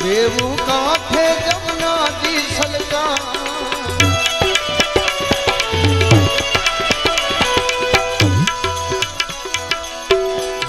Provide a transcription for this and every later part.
બેવું કાંઠે જમના દી સલકા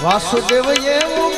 વાસુદેવ એવું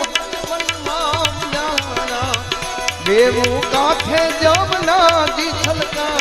બેવું કાંઠે જમના દી સલકા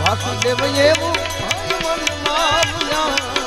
વાસુદેવ એવું મન માર્યા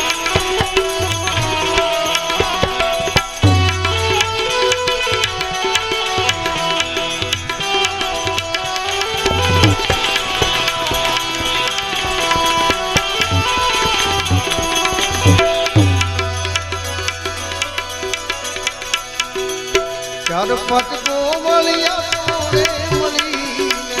ચાર પટકો મળ્યા તોરે મળીને.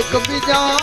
એક બીજા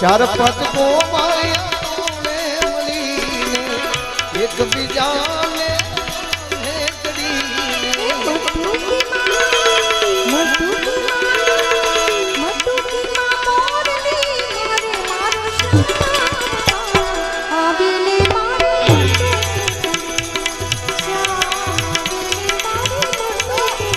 ચાર પટકો મળ્યા તોરે મળીને.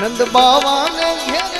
નંદ બાવા ને ઘેર.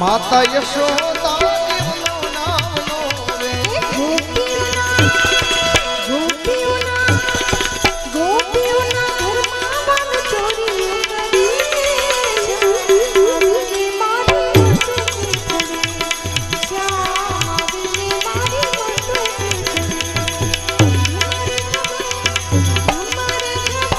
માતા યશોદા